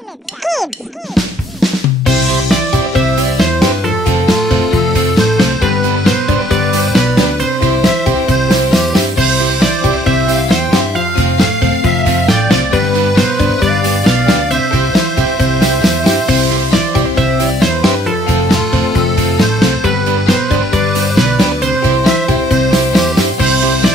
Good. Good.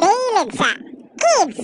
Belensa Kids